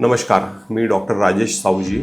नमस्कार मी डॉक्टर राजेश सावजी.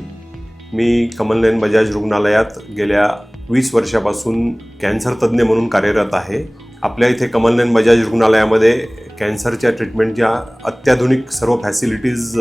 मी कमलनयन बजाज रुग्णालयात गेल्या वीस वर्षापासून कॅन्सर तज्ज्ञ म्हणून कार्यरत आहे. आपल्या इथे कमलनयन बजाज रुग्णालयामध्ये कॅन्सरच्या ट्रीटमेंटच्या अत्याधुनिक सर्व फॅसिलिटीज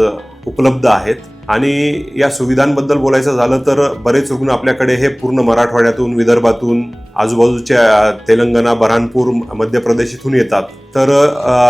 उपलब्ध आहेत. आणि या सुविधांबद्दल बोलायचं झालं तर बरेच रुग्ण आपल्याकडे हे पूर्ण मराठवाड्यातून विदर्भातून आजूबाजूच्या तेलंगणा बऱ्हाणपूर मध्य प्रदेश इथून येतात. तर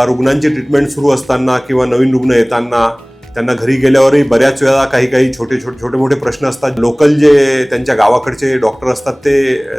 रुग्णांची ट्रीटमेंट सुरू असताना किंवा नवीन रुग्ण येताना त्यांना घरी गेल्यावरही बऱ्याच वेळा काही काही छोटे छोटे छोटे मोठे प्रश्न असतात. लोकल जे त्यांच्या गावाकडचे डॉक्टर असतात ते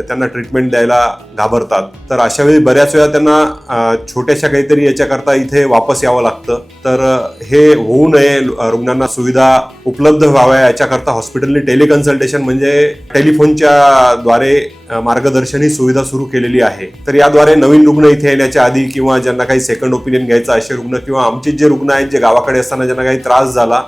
त्यांना ट्रीटमेंट द्यायला घाबरतात. तर अशा वेळी बऱ्याच वेळा त्यांना छोट्याशा काहीतरी याच्याकरता इथे वापस यावं लागतं. तर हे होऊ नये. रुग्णांना सुविधा उपलब्ध व्हाव्या याच्याकरता हॉस्पिटलने टेलिकन्सल्टेशन म्हणजे टेलिफोनच्या द्वारे मार्गदर्शन ही सुविधा सुरू केलेली आहे. तर याद्वारे नवीन रुग्ण इथे येण्याच्या आधी किंवा ज्यांना काही सेकंड ओपिनियन घ्यायचं असे रुग्ण किंवा आमचे जे रुग्ण आहेत जे गावाकडे असताना ज्यांना काही त्रास झाला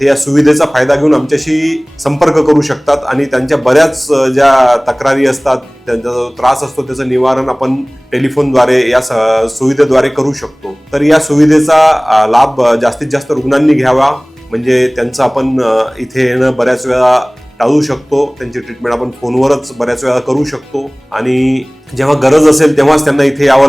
ते या सुविधेचा फायदा घेऊन आमच्याशी संपर्क करू शकतात आणि त्यांच्या बऱ्याच ज्या तक्रारी असतात त्यांचा जो त्रास असतो त्याचं निवारण आपण टेलिफोनद्वारे या स- सुविधेद्वारे करू शकतो. तर या सुविधेचा लाभ जास्तीत जास्त रुग्णांनी घ्यावा. म्हणजे त्यांचं आपण इथे येणं बऱ्याच वेळा टाळू शकतो त्यांची ट्रीटमेंट आपण फोनवरच बऱ्याच वेळा करू शकतो. आणि जेव्हा गरज असेल तेव्हाच त्यांना इथे यावं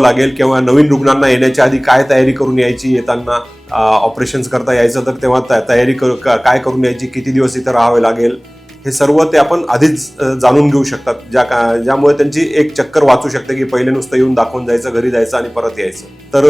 लागेल किंवा नवीन रुग्णांना येण्याच्या आधी काय तयारी करून यायची येताना ऑपरेशन्स करता यायचं तर तेव्हा त- तयारी का- काय करून यायची किती दिवस इथं राहावे लागेल हे सर्व ते आपण आधीच जाणून घेऊ शकतात. ज्या का ज्यामुळे त्यांची एक चक्कर वाचू शकते की पहिले नुसतं येऊन दाखवून जायचं घरी जायचं आणि परत यायचं. तर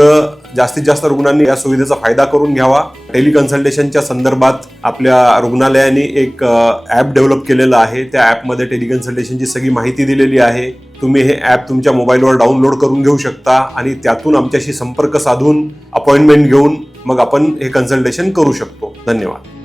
जास्तीत जास्त रुग्णांनी या सुविधेचा फायदा करून घ्यावा. टेलिकन्सल्टेशनच्या संदर्भात आपल्या रुग्णालयाने एक ॲप डेव्हलप केलेलं आहे. त्या ॲपमध्ये टेलिकन्सल्टेशनची सगळी माहिती दिलेली आहे. तुम्ही हे ॲप तुमच्या मोबाईलवर डाउनलोड करून घेऊ शकता आणि त्यातून आमच्याशी संपर्क साधून अपॉइंटमेंट घेऊन मग आपण हे कन्सल्टेशन करू शकतो. धन्यवाद.